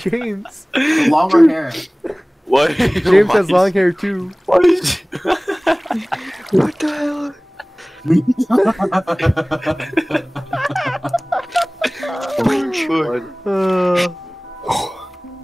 James. Longer hair. What? James why has long hair too. What? Is... What the hell? Fuck. Uh,